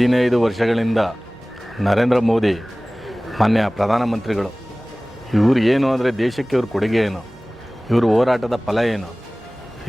ಹದಿನೈದು ವರ್ಷಗಳಿಂದ ನರೇಂದ್ರ ಮೋದಿ, ಮಾನ್ಯ ಪ್ರಧಾನಮಂತ್ರಿಗಳು, ಇವರು ಏನು ಅಂದರೆ ದೇಶಕ್ಕೆ ಇವ್ರ ಕೊಡುಗೆ ಏನು, ಇವರು ಹೋರಾಟದ ಫಲ ಏನು,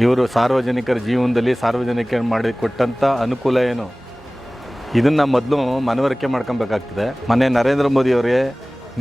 ಇವರು ಸಾರ್ವಜನಿಕರ ಜೀವನದಲ್ಲಿ ಸಾರ್ವಜನಿಕರು ಮಾಡಿಕೊಟ್ಟಂಥ ಅನುಕೂಲ ಏನು, ಇದನ್ನು ಮೊದಲು ಮನವರಿಕೆ ಮಾಡ್ಕೊಬೇಕಾಗ್ತದೆ. ಮೊನ್ನೆ ನರೇಂದ್ರ ಮೋದಿ ಅವರಿಗೆ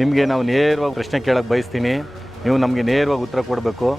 ನಿಮಗೆ ನಾವು ನೇರವಾಗಿ ಪ್ರಶ್ನೆ ಕೇಳಕ್ಕೆ ಬಯಸ್ತೀನಿ. ನೀವು ನಮಗೆ ನೇರವಾಗಿ ಉತ್ತರ ಕೊಡಬೇಕು.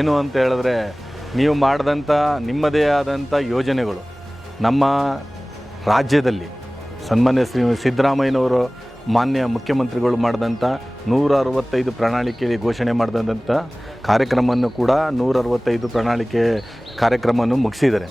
ಏನು ಅಂತ ಹೇಳಿದ್ರೆ, ನೀವು ಮಾಡಿದಂಥ ನಿಮ್ಮದೇ ಆದಂಥ ಯೋಜನೆಗಳು ನಮ್ಮ ರಾಜ್ಯದಲ್ಲಿ ಸನ್ಮಾನ್ಯ ಶ್ರೀ ಸಿದ್ದರಾಮಯ್ಯನವರು ಮಾನ್ಯ ಮುಖ್ಯಮಂತ್ರಿಗಳು ಮಾಡಿದಂಥ ನೂರ ಅರವತ್ತೈದು ಪ್ರಣಾಳಿಕೆಯಲ್ಲಿ ಘೋಷಣೆ ಮಾಡಿದಂಥ ಕಾರ್ಯಕ್ರಮವನ್ನು ಕೂಡ ನೂರ ಅರವತ್ತೈದು ಪ್ರಣಾಳಿಕೆ ಕಾರ್ಯಕ್ರಮವನ್ನು ಮುಗಿಸಿದ್ದಾರೆ.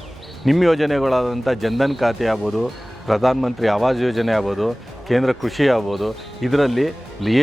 ನಿಮ್ಮ ಯೋಜನೆಗಳಾದಂಥ ಜನ್ಧನ್ ಖಾತೆ ಆಗ್ಬೋದು ಪ್ರಧಾನಮಂತ್ರಿ ಆವಾಸ್ ಯೋಜನೆ ಆಗ್ಬೋದು, ಕೇಂದ್ರ ಕೃಷಿ ಆಗ್ಬೋದು, ಇದರಲ್ಲಿ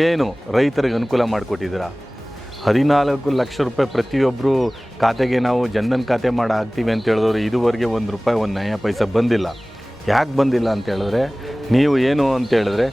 ಏನು ರೈತರಿಗೆ ಅನುಕೂಲ ಮಾಡಿಕೊಟ್ಟಿದ್ದೀರಾ? ಹದಿನಾಲ್ಕು ಲಕ್ಷ ರೂಪಾಯಿ ಪ್ರತಿಯೊಬ್ಬರು ಖಾತೆಗೆ ನಾವು ಜನ್ಧನ್ ಖಾತೆ ಮಾಡಿ ಹಾಕ್ತೀವಿ ಅಂತ ಹೇಳಿದವರು ಇದುವರೆಗೆ ಒಂದು ರೂಪಾಯಿ, ಒಂದು ನಯ ಪೈಸೆ ಬಂದಿಲ್ಲ. ಯಾಕೆ ಬಂದಿಲ್ಲ ಅಂತ ಹೇಳಿದ್ರೆ, ನೀವು ಏನು ಅಂತ ಹೇಳಿದ್ರೆ,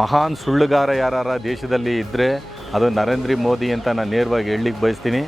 ಮಹಾನ್ ಸುಳ್ಳುಗಾರ ಯಾರ ದೇಶದಲ್ಲಿ ಇದ್ದರೆ ಅದು ನರೇಂದ್ರ ಮೋದಿ ಅಂತ ನಾನು ನೇರವಾಗಿ ಹೇಳಲಿಕ್ಕೆ ಬಯಸ್ತೀನಿ.